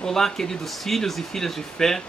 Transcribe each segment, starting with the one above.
Olá, queridos filhos e filhas de fé.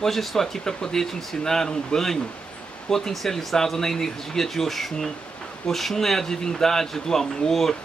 Hoje estou aqui para poder te ensinar um banho potencializado na energia de Oxum. Oxum é a divindade do amor,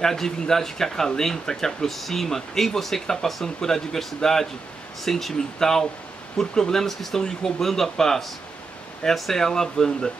é a divindade que acalenta, que aproxima. Em você que está passando por adversidade sentimental, por problemas que estão lhe roubando a paz. Essa é a lavanda.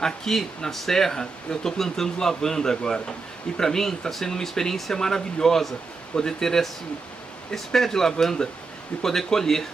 Aqui na serra eu estou plantando lavanda agora. E para mim está sendo uma experiência maravilhosa poder ter esse esse pé de lavanda e poder colher.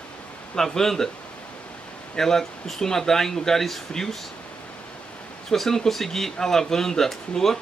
Lavanda, ela costuma dar em lugares frios. Se você não conseguir a lavanda flor,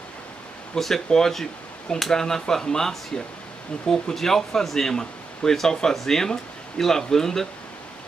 você pode comprar na farmácia um pouco de alfazema, pois alfazema e lavanda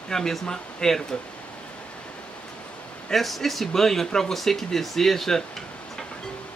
é a mesma erva. Esse banho é para você que deseja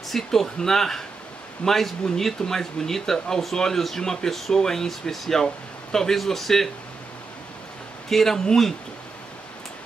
se tornar mais bonito, mais bonita aos olhos de uma pessoa em especial. Talvez você queira muito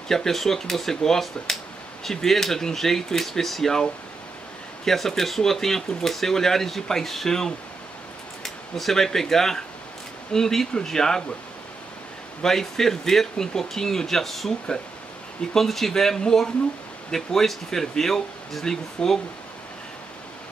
que a pessoa que você gosta te veja de um jeito especial, que essa pessoa tenha por você olhares de paixão. Você vai pegar um litro de água, vai ferver com um pouquinho de açúcar e quando tiver morno, depois que ferveu, desliga o fogo,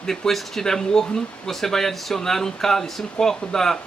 depois que estiver morno, você vai adicionar um cálice, um copo da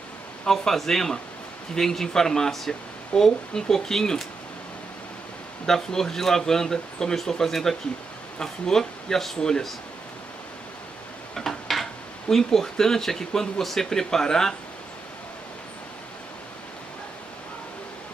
alfazema que vende em farmácia, ou um pouquinho da flor de lavanda, como eu estou fazendo aqui. A flor e as folhas. O importante é que quando você preparar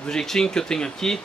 do jeitinho que eu tenho aqui,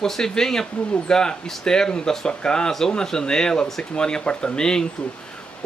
você venha para o lugar externo da sua casa, ou na janela, você que mora em apartamento,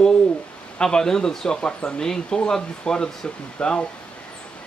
ou a varanda do seu apartamento, ou lado de fora do seu quintal,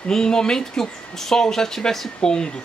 num momento que o sol já estivesse pondo,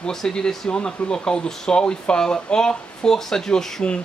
você direciona para o local do sol e fala: Ó oh, força de Oxum,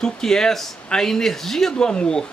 tu que és a energia do amor,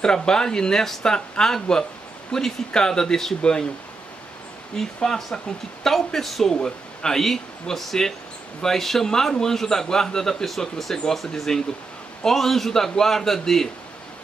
trabalhe nesta água purificada deste banho e faça com que tal pessoa, aí você vai chamar o anjo da guarda da pessoa que você gosta, dizendo: Ó anjo da guarda de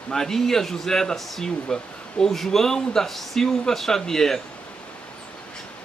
Maria José da Silva ou João da Silva Xavier,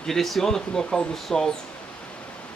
direciona para o local do sol.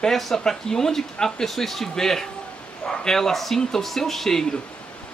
Peça para que onde a pessoa estiver, ela sinta o seu cheiro.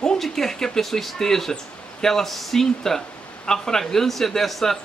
Onde quer que a pessoa esteja, que ela sinta a fragrância dessa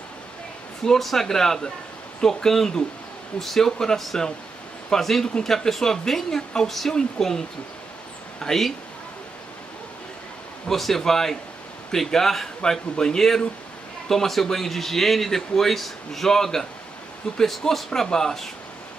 flor sagrada tocando o seu coração, fazendo com que a pessoa venha ao seu encontro. Aí você vai pegar, vai para o banheiro, toma seu banho de higiene depois joga do pescoço para baixo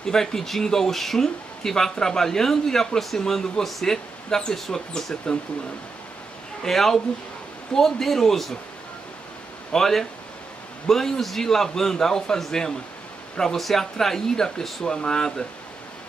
e vai pedindo ao Oxum que vá trabalhando e aproximando você da pessoa que você tanto ama. É algo poderoso. Olha, banhos de lavanda, alfazema, para você atrair a pessoa amada.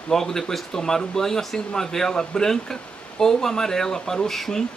Logo depois que tomar o banho, acenda uma vela branca ou amarela para o Oxum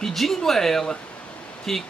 pedindo a ela que,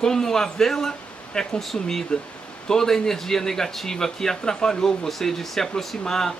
como a vela é consumida, toda a energia negativa que atrapalhou você de se aproximar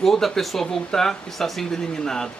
ou da pessoa voltar está sendo eliminado.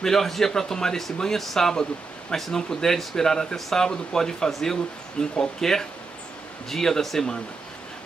Melhor dia para tomar esse banho é sábado, mas se não puder esperar até sábado, pode fazê-lo em qualquer dia da semana.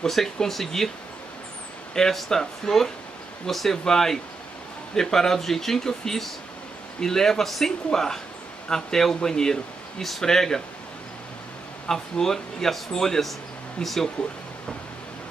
Você que conseguir esta flor, você vai preparar do jeitinho que eu fiz e leva sem coar até o banheiro. Esfrega a flor e as folhas em seu corpo.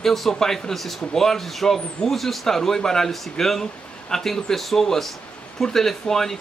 Eu sou o pai Francisco Borges, jogo búzios, tarô e baralho cigano, atendo pessoas por telefone,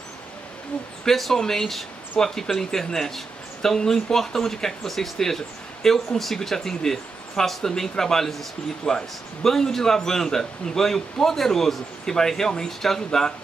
pessoalmente ou aqui pela internet. Então não importa onde quer que você esteja, eu consigo te atender. Faço também trabalhos espirituais. Banho de lavanda, um banho poderoso que vai realmente te ajudar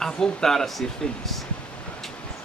a voltar a ser feliz.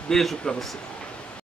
Beijo para você.